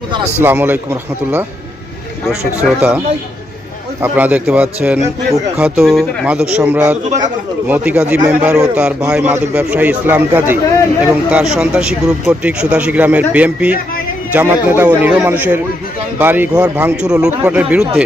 আসসালামু আলাইকুম রহমতুল্লাহ। দর্শক শ্রোতা, আপনারা দেখতে পাচ্ছেন কুখ্যাত মাদক সম্রাট মতি কাজী মেম্বার ও তার ভাই মাদক ব্যবসায়ী ইসলাম কাজী এবং তার সন্ত্রাসী গ্রুপ কর্তৃক সুদাসী গ্রামের বিএমপি জামাত নেতা ও নিরীহ মানুষের বাড়ি ঘর ভাঙচুর ও লুটপাটের বিরুদ্ধে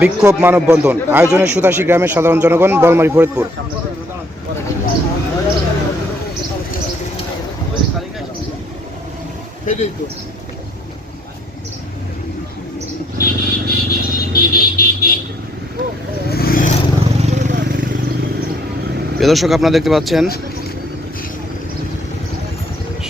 বিক্ষোভ মানববন্ধন। আয়োজনে সুদাসী গ্রামের সাধারণ জনগণ, বলমারি, ফরিদপুর। দর্শক, আপনারা দেখতে পাচ্ছেন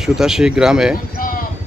সুতাশী গ্রামে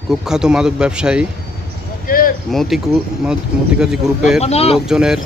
কুখ্যাত মাদক ব্যবসায়ী মতিকু মতিকাজি গ্রুপের লোকজনের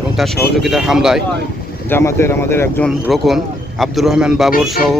এবং তার সহযোগিতার হামলায় জামাতের আমাদের একজন রোকন, আব্দুর রহমান বাবর সহ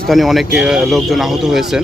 স্থানীয় অনেক লোকজন আহত হয়েছেন।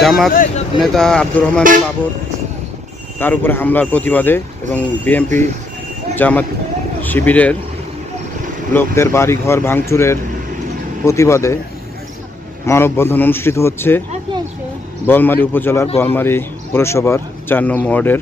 জামাত নেতা আব্দুর রহমান বাবর তার উপরে হামলার প্রতিবাদে এবং বিএমপি জামাত শিবিরের লোকদের বাড়ি ঘর ভাঙচুরের প্রতিবাদে মানববন্ধন অনুষ্ঠিত হচ্ছে। বলমারি উপজেলার বলমারি পৌরসভার চার নম্বর ওয়ার্ডের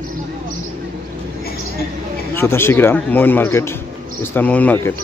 সুতাশি গ্রাম মইন মার্কেট, স্থান মইন মার্কেট।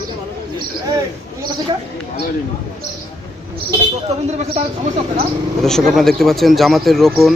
দর্শক, আপনারা দেখতে পাচ্ছেন জামাতের রোকন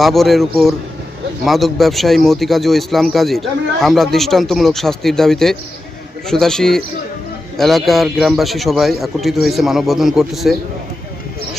বাবরের উপর মাদক ব্যবসায়ী মতি কাজী ও ইসলাম কাজীর আমরা দৃষ্টান্তমূলক শাস্তির দাবিতে সুদাসী এলাকার গ্রামবাসী সবাই একত্রিত হয়েছে, মানববন্ধন করতেছে।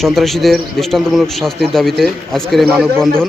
সন্ত্রাসীদের দৃষ্টান্তমূলক শাস্তির দাবিতে আজকের এই মানববন্ধন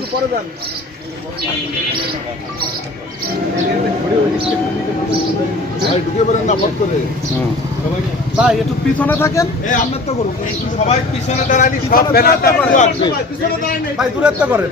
ভাই একটু পিছনে থাকেন। সবাই পিছনে দাঁড়ালি সব ব্যানারটা পুরো আসবে ভাই দূরত্ব করেন।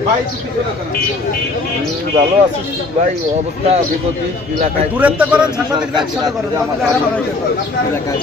ভালো আছিস ভাই অবস্থা বিপত্তি এলাকায় দূরত্ব করেন সাংবাদিকরা একসাথে করেন এলাকায়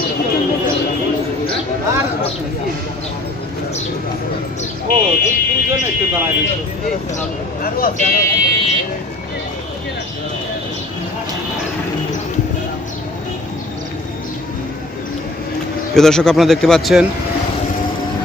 প্রিয় দর্শক, আপনারা দেখতে পাচ্ছেন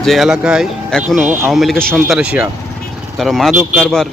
যে এলাকায় এখনও আওয়ামী লীগের সন্ত্রাসীরা তারা মাদক কারবার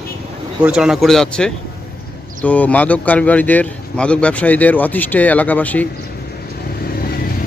পরিচালনা করে যাচ্ছে। তো মাদক কারবারীদের, মাদক ব্যবসায়ীদের অতিষ্ঠে এলাকাবাসী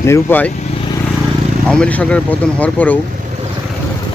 নিরুপায়। আওয়ামী লীগ সরকারের পতন হওয়ার পরেও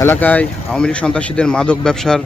এলাকায় আওয়ামী লীগ সন্ত্রাসীদের মাদক ব্যবসার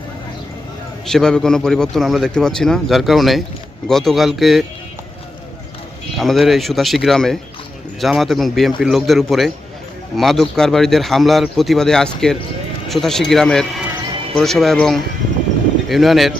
সেভাবে কোনো পরিবর্তন আমরা দেখতে পাচ্ছি না। যার কারণে গতকালকে আমাদের এই সুতাশি গ্রামে জামাত এবং বিএনপির লোকদের উপরে মাদক কারবারিদের হামলার প্রতিবাদে আজকের সুতাশি গ্রামের পৌরসভা এবং ইউনিয়নের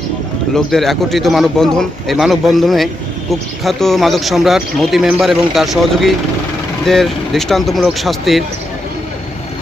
লোকদের একত্রিত মানববন্ধন। এই মানববন্ধনে কুখ্যাত মাদক সম্রাট মতি মেম্বার এবং তার সহযোগীদের দৃষ্টান্তমূলক শাস্তির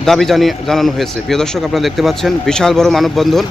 দাবি জানিয়ে জানানো হয়েছে। প্রিয় দর্শক, আপনারা দেখতে পাচ্ছেন, বিশাল বড় মানববন্ধন।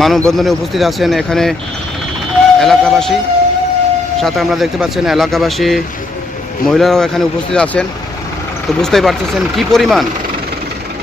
মানববন্ধনে উপস্থিত আছেন এখানে এলাকাবাসী। সাথে আমরা দেখতে পাচ্ছেন এলাকাবাসী মহিলারাও এখানে উপস্থিত আছেন। তো বুঝতেই পারতেছেন কি পরিমাণ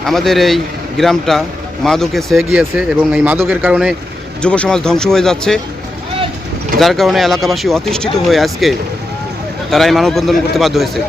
আমাদের এই গ্রামটা মাদকে সেয়ে গিয়েছে এবং এই মাদকের কারণে যুব সমাজ ধ্বংস হয়ে যাচ্ছে। যার কারণে এলাকাবাসী অতিষ্ঠিত হয়ে আজকে তারা এই মানববন্ধন করতে বাধ্য হয়েছে।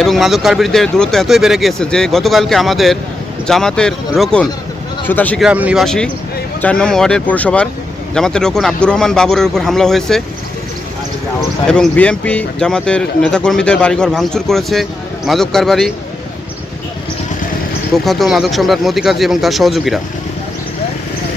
এবং মাদক কারবিরদের দূরত্ব এতই বেড়ে গিয়েছে যে গতকালকে আমাদের জামাতের রোকন সুতাশি গ্রাম নিবাসী চার নম্বর ওয়ার্ডের পৌরসভার জামাতের রোকন আব্দুর রহমান বাবরের উপর হামলা হয়েছে। এবং বিএমপি জামাতের নেতাকর্মীদের বাড়িঘর ভাঙচুর করেছে মাদক কারবারি, প্রখ্যাত মাদক সম্রাট মতি কাজী এবং তার সহযোগীরা।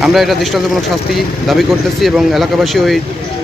আমরা এটা দৃষ্টান্তমূলক শাস্তি দাবি করতেছি এবং এলাকাবাসী ওই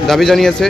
দাবি জানিয়েছে।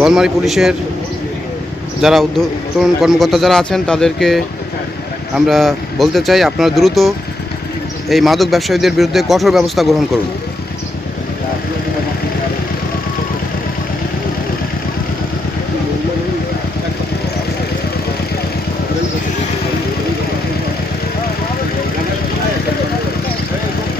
বলমারি পুলিশের যারা উদ্ধতন কর্মকর্তা যারা আছেন, তাদেরকে আমরা বলতে চাই আপনারা দ্রুত এই মাদক ব্যবসায়ীদের বিরুদ্ধে কঠোর ব্যবস্থা গ্রহণ করুন।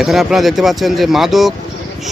এখানে আপনারা দেখতে পাচ্ছেন যে মাদক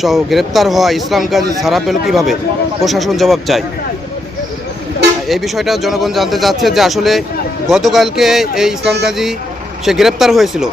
সহ গ্রেপ্তার হওয়া ইসলাম কাজী ছাড়া পেল কীভাবে? প্রশাসন জবাব চায়। এই বিষয়টা জনগণ জানতে চাচ্ছে যে আসলে গতকালকে এই ইসলাম কাজী সে গ্রেপ্তার হয়েছিল।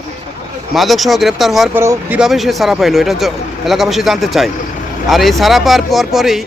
মাদক সহ গ্রেপ্তার হওয়ার পরেও কীভাবে সে ছাড়া পাইলো এটা এলাকাবাসী জানতে চায়। আর এই ছাড়া পাওয়ার পর পরেই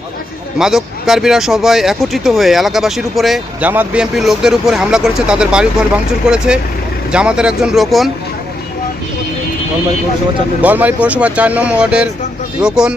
মাদক কার্মীরা সবাই একত্রিত হয়ে এলাকাবাসীর উপরে, জামাত, বিএনপির লোকদের উপরে হামলা করেছে, তাদের বাড়ি ঘর ভাঙচুর করেছে। জামাতের একজন রোকন বলমারি পৌরসভার চার নম্বর ওয়ার্ডের রোকন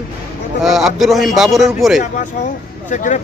আব্দুর রহিম বাবরের উপরে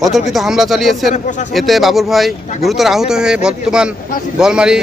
অতর্কিত হামলা চালিয়েছেন। এতে বাবুর ভাই গুরুতর আহত হয়ে বর্তমান বলমারি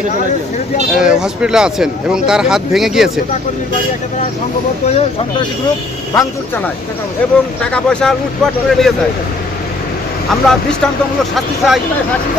হসপিটালে আছেন এবং তার হাত ভেঙে গিয়েছে। এবং টাকা পয়সা লুটপাট করে নিয়ে যায় আমরা দৃষ্টান্তমূলক শাস্তি চাই।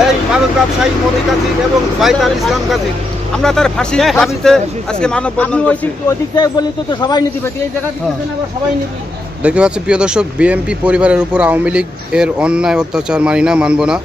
এই মাদক ব্যবসায়ী মোদী কাজী এবং ফাইতার ইসলাম কাজী। আমরা তার ফাঁসি দাবিতে আজকে মানববন্ধন করছি। থেকে বলি তো সবাই নিতে পারি এই জায়গা থেকে আবার সবাই নিবি। দেখতে পাচ্ছি প্রিয় দর্শক বিএমপি পরিবারের উপর আওয়ামী লীগ এর অন্যায় অত্যাচার মানি না মানব না।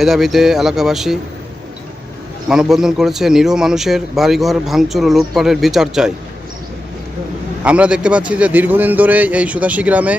এ দাবিতে এলাকাবাসী মানববন্ধন করেছে। নিরীহ মানুষের বাড়িঘর ভাঙচুর ও লুটপাটের বিচার চাই। আমরা দেখতে পাচ্ছি যে দীর্ঘদিন ধরে এই সুদাসী গ্রামে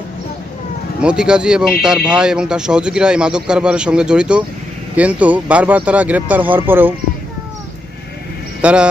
মতি কাজী এবং তার ভাই এবং তার সহযোগীরা এই মাদক কারবারের সঙ্গে জড়িত। কিন্তু বারবার তারা গ্রেপ্তার হওয়ার পরেও তারা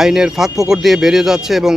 আইনের ফাঁক ফোকর দিয়ে বেরিয়ে যাচ্ছে এবং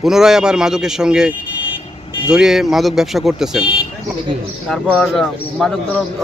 পুনরায় আবার মাদকের সঙ্গে জড়িয়ে মাদক ব্যবসা করতেছেন। তারপর মাদক দ্রব্য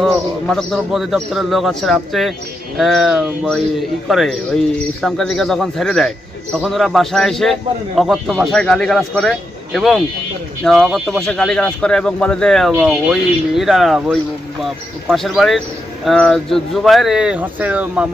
মাদক দ্রব্য অধিদপ্তরের লোক আছে রাত্রে ওই ই করে, ওই ইসলাম কাজীকে যখন ছেড়ে দেয়, তখন ওরা বাসায় এসে অকথ্য ভাষায় গালিগালাজ করে। এবং অগত্য বসে গালি গালিগালাজ করে এবং বলে যে ওই এরা ওই পাশের বাড়ির জুবাইয়ের এই হচ্ছে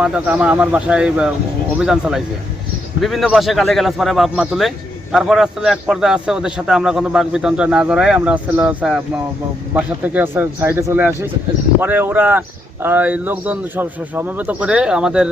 মাদক আমার আমার বাসায় অভিযান চালাইছে। বিভিন্ন বাসায় গালিগালাজ করে বাপ মা তুলে। তারপরে আসলে এক পর্যায়ে আছে, ওদের সাথে আমরা কোনো বাঘ বিতন্ত্র না জড়াই, আমরা আসলে বাসা থেকে সাইডে চলে আসি। পরে ওরা লোকজন সমবেত করে আমাদের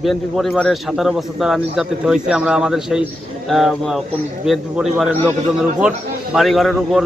বিএনপি পরিবারের সতেরো বছর তারা নির্যাতিত হয়েছে, আমরা আমাদের সেই বিএনপি পরিবারের লোকজনের উপর, বাড়িঘরের উপর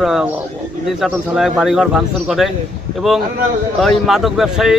নির্যাতন চালায়, বাড়িঘর ভাঙচুর করে এবং ওই মাদক ব্যবসায়ী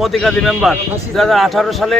মতিকাজী মেম্বার দু হাজার আঠারো সালে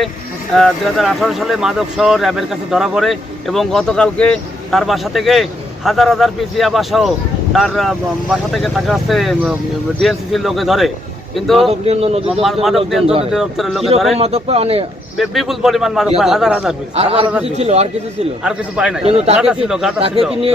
দু হাজার আঠারো সালে মাদক সহ র্যাবের কাছে ধরা পড়ে এবং গতকালকে তার বাসা থেকে হাজার হাজার পিস ইয়াবা সহ তার বাসা থেকে তাকে কাছে ডিএনসিসির লোকে ধরে। কিন্তু মাদক নিয়ন্ত্রণ অধিদপ্তরের লোকে ধরে। অনেক বি- বিপুল পরিমাণ মাদক পায় হাজার হাজার পিস হাজার হাজার ছিল আর কিছু ছিল? আর কিছু পায় না কিন্তু তাকে ছিল তাকে ছিল কি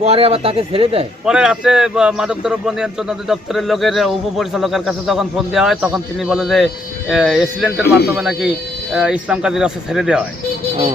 পরে আবার তাকে ছেড়ে দেয়? পরে রাত্রে বা মাদক দ্রব্য নিয়ন্ত্রণ অধিদপ্তরের লোকের উপপরিচালকের কাছে যখন ফোন দেওয়া হয় তখন তিনি বলে যে এক্সিলেন্টের মাধ্যমে নাকি ইসলাম কাজীর কাছে ছেড়ে দেওয়া হয়।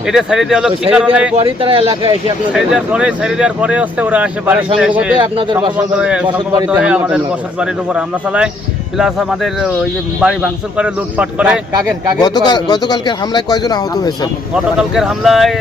এটা ছেড়ে দেওয়া হলো কি কারণে? তারা এলাকায় এসে ছেড়ে দেওয়ার পরে ছেড়ে দেওয়ার পরে হচ্ছে ওরা এসে বাড়িতে এসে আপনাদের আমাদের বসত বাড়ির উপর হামলা চালায়। প্লাস আমাদের ওই বাড়ি ভাঙচুর করে লুটপাট করে। কাকের কাকের গতকাল গতকালকে হামলায় কয়জন আহত হয়েছেন গতকালকের হামলায়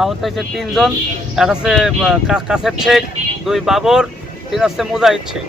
আহত হয়েছে তিনজন। এক হচ্ছে বা, কা- কাসের শেখ দুই বাবর তিন হচ্ছে মুজাহিদ শেখ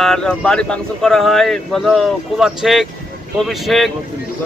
আর বাড়ি ভাঙচুর করা হয় বলো কুবার শেখ কবির শেখ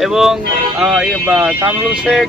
এবং কামরুল শেখ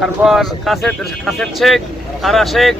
তারপর কাসের কাসেদ শেখ তারা শেখ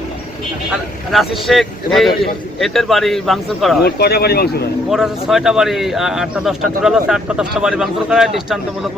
আর নাসির শেখ এই এদের বাড়ি? ভাঙচুর করা হয়। মোট আছে ছয়টা বাড়ি আটটা দশটা টোটাল আছে আটটা দশটা বাড়ি ভাঙচুর করা হয়। দৃষ্টান্তমূলক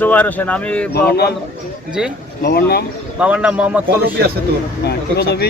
জোবায়ের হোসেন। আমি জি? নাম? বাবার নাম মোহাম্মদ তুমি?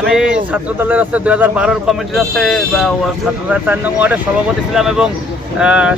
আমি ছাত্র দলের আছে দুই হাজার বারোর কমিটির আছে বা ও ছাত্র দলের চার নং ওয়ার্ডের সভাপতি ছিলাম এবং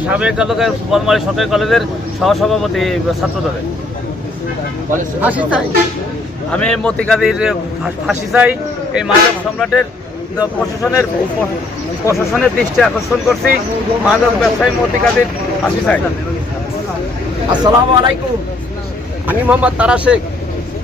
সাবেক আলোকের বলমারি সরকারি কলেজের সহসভাপতি ছাত্র দলের। আমি মতিকাদির ফাঁসি চাই। এই মাদক সম্রাটের প্রশাসনের প্রশাসনের দৃষ্টি আকর্ষণ করছি। মাদক ব্যবসায়ী মতিকাদির ফাঁসি চাই। আসসালামু আলাইকুম। আমি মোহাম্মদ তারা শেখ।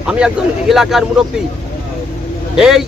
আমি একজন এলাকার মুরব্বী। এই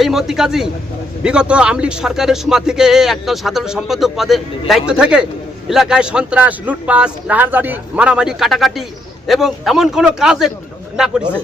এই মতি কাজী, বিগত আমলিক সরকারের সময় থেকে এই একজন সাধারণ সম্পাদক পদে দায়িত্ব থেকে এলাকায় সন্ত্রাস লুটপাস নাহারজারি মারামারি, কাটাকাটি এবং এমন কোনো কাজ না করেছে।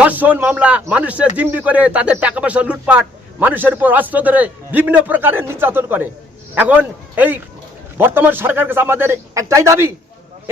ধর্ষণ মামলা, মানুষের জিম্বি করে তাদের টাকা পয়সা লুটপাট, মানুষের উপর অস্ত্র ধরে বিভিন্ন প্রকারের নির্যাতন করে। এখন এই বর্তমান সরকার কাছে আমাদের একটাই দাবি,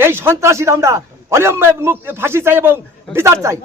এই সন্ত্রাসীর আমরা অনিয়ম মুক্তি ফাঁসি চাই এবং বিচার চাই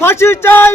ফাঁসি চাই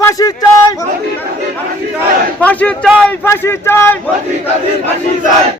ফাঁসি চাই ফাঁসি চাই ফাঁসি চাই